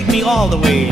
me all the way.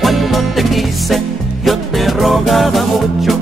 Cuando te quise, yo te rogaba mucho.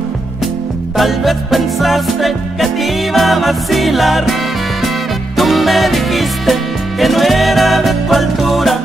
Tal vez pensaste que te iba a vacilar. Tú me dijiste que no era de tu altura,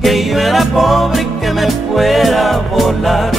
que yo era pobre y que me fuera a volar.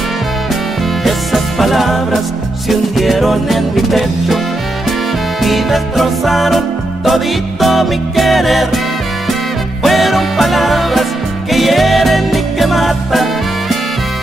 Esas palabras se hundieron en mi pecho y destrozaron todito mi querer. Fueron palabras que hieren y que matan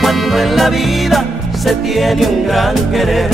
cuando en la vida se tiene un gran querer.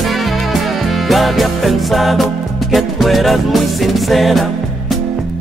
Yo había pensado que tú eras muy sincera,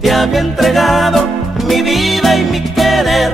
te había entregado mi vida y mi querer.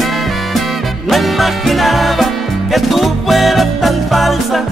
No imaginaba que tú fueras tan falsa,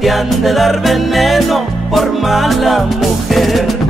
te han de dar veneno por mala mujer.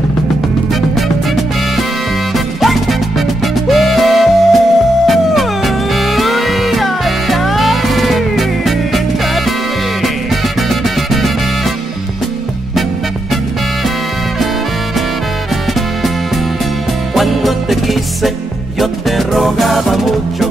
Yo te rogaba mucho.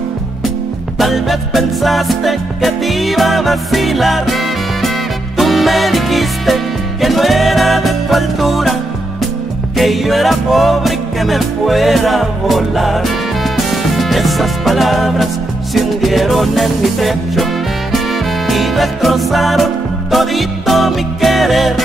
Tal vez pensaste que te iba a vacilar. Tú me dijiste que no era de tu altura, que yo era pobre y que me fuera a volar. Esas palabras se hundieron en mi pecho y destrozaron todito mi querer.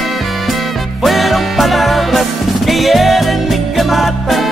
Fueron palabras que hieren y que matan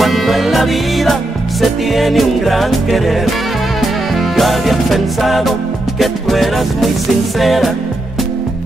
cuando en la vida se tiene un gran querer. Yo había pensado que tú eras muy sincera,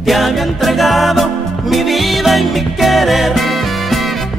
te había entregado mi vida y mi querer.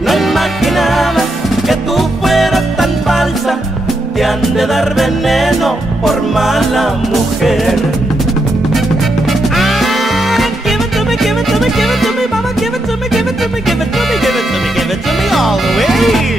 No imaginaba que tú fueras tan falsa, te han de dar veneno por mala mujer. give it to me, mama, give it to me, give it to me, give it to me, give it to me, give it to me, give it to me all the way.